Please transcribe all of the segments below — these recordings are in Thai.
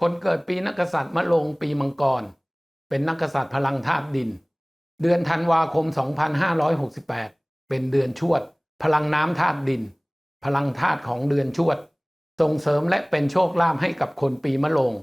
คนเกิดปีนักษัตริย์มะโรงปีมังกร เป็นนักษัตริย์พลังธาตุดิน เดือนธันวาคม 2568 เป็นเดือนชวด พลังน้ำธาตุดิน พลังธาตุของเดือนชวดส่งเสริมและเป็นโชคลาภให้กับคนปีมะโรง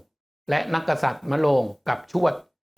และนักษัตริย์มะโรงกับชวด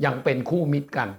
ยังเป็นคู่มิตรกัน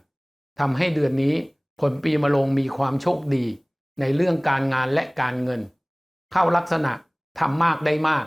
ทำให้เดือนนี้คนปีมะโรงมีความโชคดี ในเรื่องการงานและการเงิน เข้าลักษณะทำมากได้มาก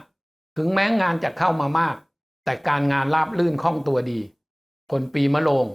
ถึงแม้งานจะเข้ามามาก แต่การงานราบลื่นคล่องตัวดี คนปีมะโรง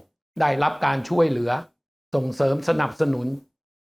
ได้รับการช่วยเหลือ ส่งเสริมสนับสนุน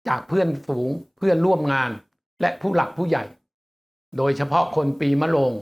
จากเพื่อนฝูงเพื่อนร่วมงานและผู้หลักผู้ใหญ่ โดยเฉพาะคนปีมะโรง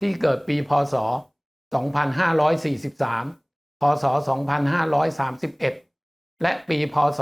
ที่เกิดปีพศ 2543 พศ 2531 และปีพศ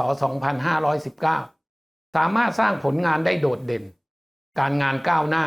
2519 สามารถสร้างผลงานได้โดดเด่น การงานก้าวหน้า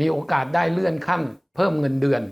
มีโอกาสได้เลื่อนขั้น เพิ่มเงินเดือน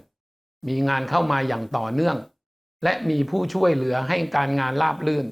มีงานเข้ามาอย่างต่อเนื่อง และมีผู้ช่วยเหลือให้การงานราบรื่น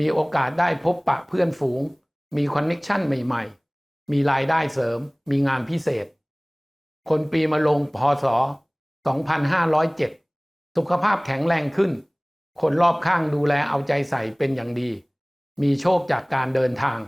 มีโอกาสได้พบปะเพื่อนฝูง มีคอนเน็กชันใหม่ๆ มีรายได้เสริม มีงานพิเศษ คนปีมะลงพศ 2507 สุขภาพแข็งแรงขึ้น คนรอบข้างดูแลเอาใจใส่เป็นอย่างดี มีโชคจากการเดินทาง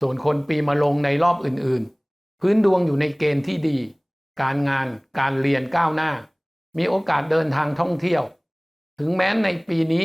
ส่วนคนปีมะลงในรอบอื่นๆ พื้นดวงอยู่ในเกณฑ์ที่ดี การงาน การเรียนก้าวหน้า มีโอกาสเดินทางท่องเที่ยว ถึงแม้ในปีนี้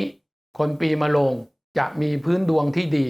คนปีมะโรงจะมีพื้นดวงที่ดี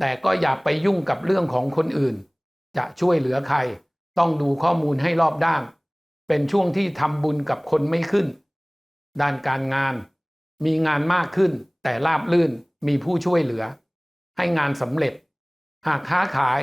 แต่ก็อย่าไปยุ่งกับเรื่องของคนอื่น จะช่วยเหลือใคร ต้องดูข้อมูลให้รอบด้าน เป็นช่วงที่ทำบุญกับคนไม่ขึ้น ด้านการงาน มีงานมากขึ้น แต่ราบลื่นมีผู้ช่วยเหลือ ให้งานสำเร็จ หากค้าขาย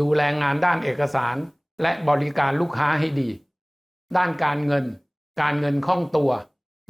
ดูแลงานด้านเอกสาร และบริการลูกค้าให้ดี ด้านการเงิน การเงินคล่องตัว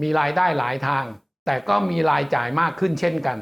มีรายได้หลายทาง แต่ก็มีรายจ่ายมากขึ้นเช่นกัน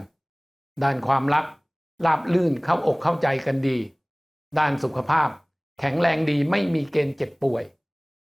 ด้านความรักราบลื่นเข้าอกเข้าใจกันดี ด้านสุขภาพ แข็งแรงดีไม่มีเกณฑ์เจ็บป่วย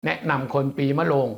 แนะนำคนปีมะโรง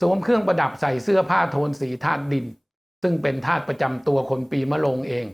สวมเครื่องประดับใส่เสื้อผ้าโทนสีธาตุดิน ซึ่งเป็นธาตุประจำตัวคนปีมะโรงเอง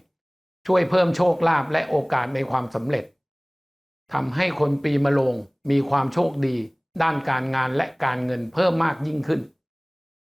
ช่วยเพิ่มโชคลาภและโอกาสในความสำเร็จทำให้คนปีมะโรงมีความโชคดี ด้านการงานและการเงินเพิ่มมากยิ่งขึ้น